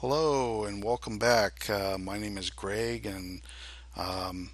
Hello and welcome back. Uh, my name is Greg and um,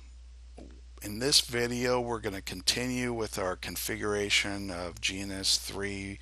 in this video we're going to continue with our configuration of GNS3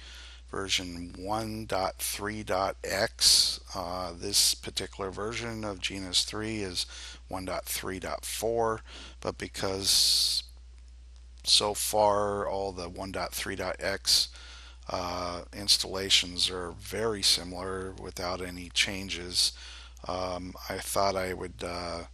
version 1.3.x. Uh, this particular version of GNS3 is 1.3.4 but because so far all the 1.3.x uh, installations are very similar without any changes. Um, I thought I would uh,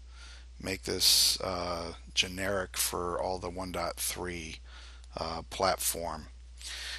make this uh, generic for all the 1.3 uh, platform.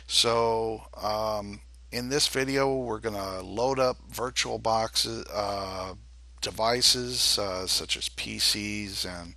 So um, in this video we're going to load up virtual boxes uh, devices uh, such as PCs and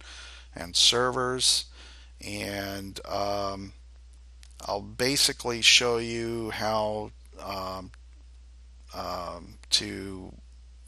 and servers and um, I'll basically show you how um, um, to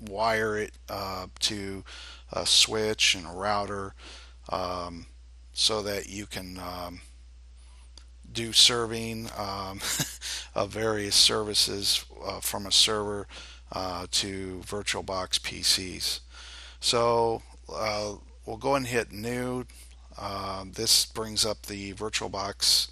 wire it uh, to a switch and a router um, so that you can um, do serving um, of various services uh, from a server uh, to VirtualBox PCs. So uh, we'll go and hit new. Uh, this brings up the VirtualBox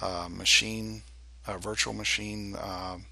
uh, machine, virtual machine um,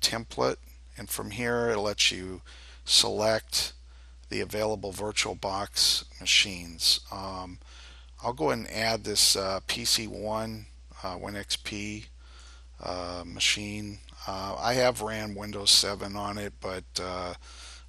template. And from here, it lets you select the available VirtualBox machines. Um, I'll go ahead and add this uh, PC1 uh, WinXP uh, machine. I have ran Windows 7 on it, but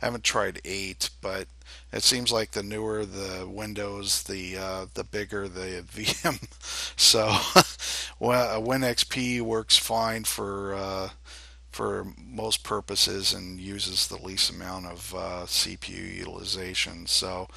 I haven't tried 8, but it seems like the newer the Windows, the uh, the bigger the VM. so well, WinXP works fine for uh, for most purposes and uses the least amount of uh, CPU utilization. So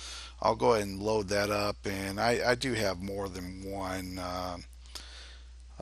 I'll go ahead and load that up, and I, I do have more than one. Uh,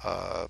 uh,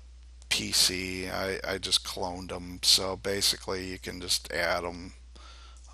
PC I, I just cloned them so basically you can just add them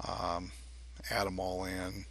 um, add them all in.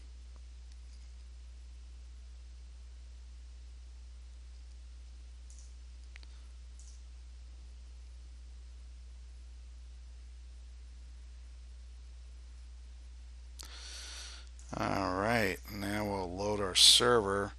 Alright, now we'll load our server.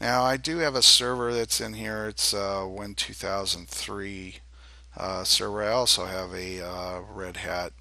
Now I do have a server that's in here. It's uh, Win 2003 uh, server. I also have a uh, Red Hat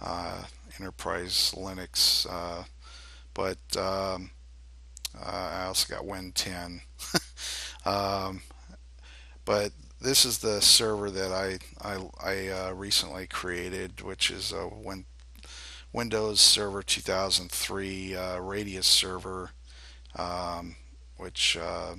uh, Enterprise Linux, uh, but um, uh, I also got Win 10. um, but this is the server that I I, I uh, recently created, which is a Win Windows Server 2003 uh, Radius server, um, which uh,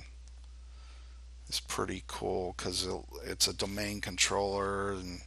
is pretty cool because it's a domain controller and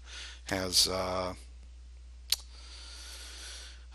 has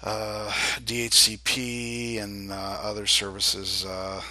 uh, DHCP and uh, other services uh,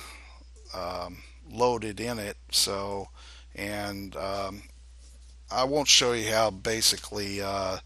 um, loaded in it. So, and um, I won't show you how basically uh,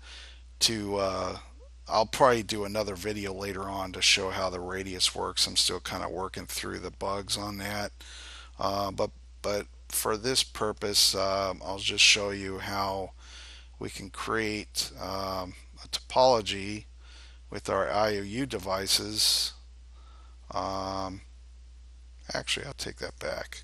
to. I'll probably do another video later on to show how the radius works. I'm still kind of working through the bugs on that, uh, but but for this purpose, um, I'll just show you how we can create um, a topology with our IOU devices. Um, actually, I'll take that back.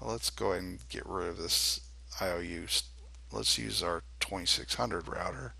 Let's go ahead and get rid of this IOU. Let's use our 2600 router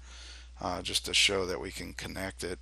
uh, just to show that we can connect it.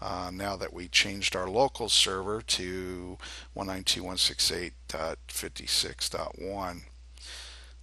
Uh, now that we changed our local server to 192.168.56.1.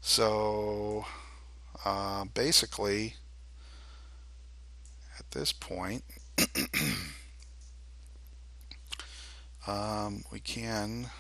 So uh, basically, this point, um, we can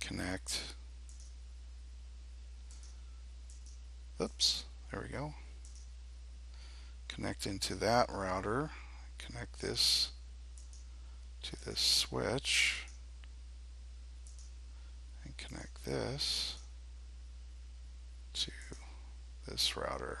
connect. Oops, there we go. Connect into that router. Connect this to this switch. And connect this to this router.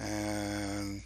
And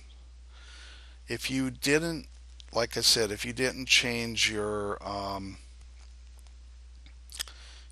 if you didn't, like I said, if you didn't change your, um,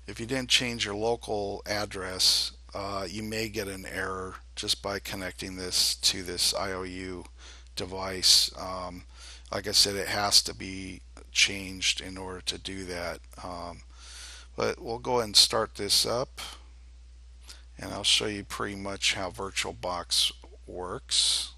if you didn't change your local address uh, you may get an error just by connecting this to this IOU device. Um, like I said, it has to be changed in order to do that. Um, but we'll go ahead and start this up and I'll show you pretty much how VirtualBox works.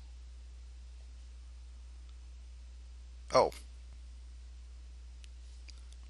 Oh,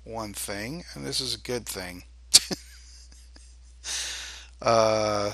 one thing, and this is a good thing. uh,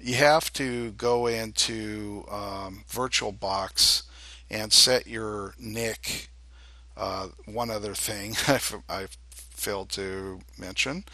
you have to go into um, VirtualBox and set your NIC. Uh, one other thing I failed to mention,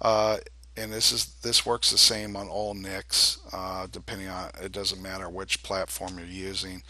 uh, and this is this works the same on all NICs, uh, depending on it doesn't matter which platform you're using.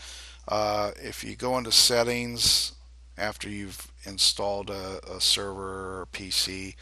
Uh, if you go into settings after you've installed a, a server or PC,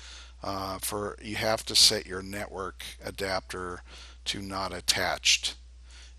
uh, for you have to set your network adapter to not attached.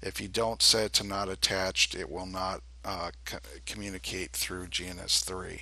If you don't set it to not attached, it will not uh, co communicate through GNS3.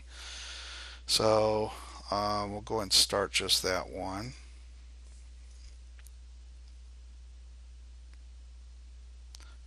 So uh, we'll go and start just that one.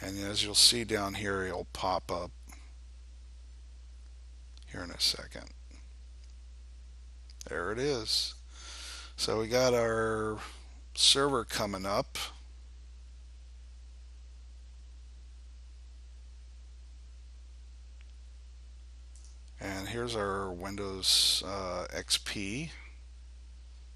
And as you'll see down here, it'll pop up here in a second. There it is. So we got our server coming up. And here's our Windows uh, XP.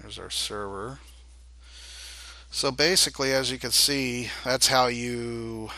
There's our server. So basically, as you can see, that's how you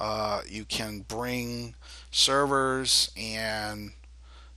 uh, you can bring servers and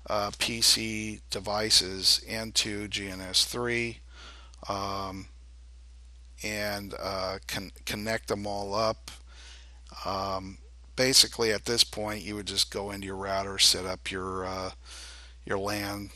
uh, PC devices into GNS3 um, and uh, con connect them all up. Um, basically, at this point, you would just go into your router, set up your uh, your LAN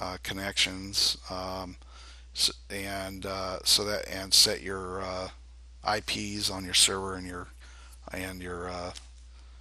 uh, connections. Um, and uh, so that and set your uh, IPs on your server and your and your uh,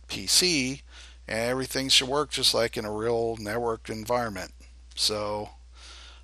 PC, and everything should work just like in a real networked environment. So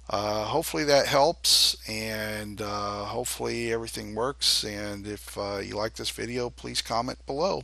uh, hopefully that helps, and uh, hopefully everything works. And if uh, you like this video, please comment below.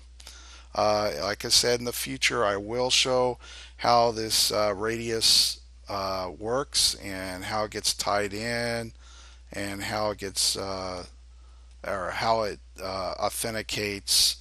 like I said, in the future, I will show how this radius uh, works and how it gets tied in and how it gets uh, or how it uh, authenticates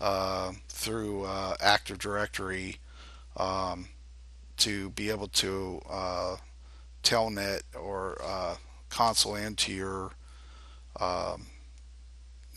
uh, through uh, Active Directory um, to be able to uh, telnet or console into your um,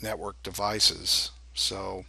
network devices. So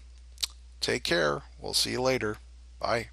take care. We'll see you later. Bye.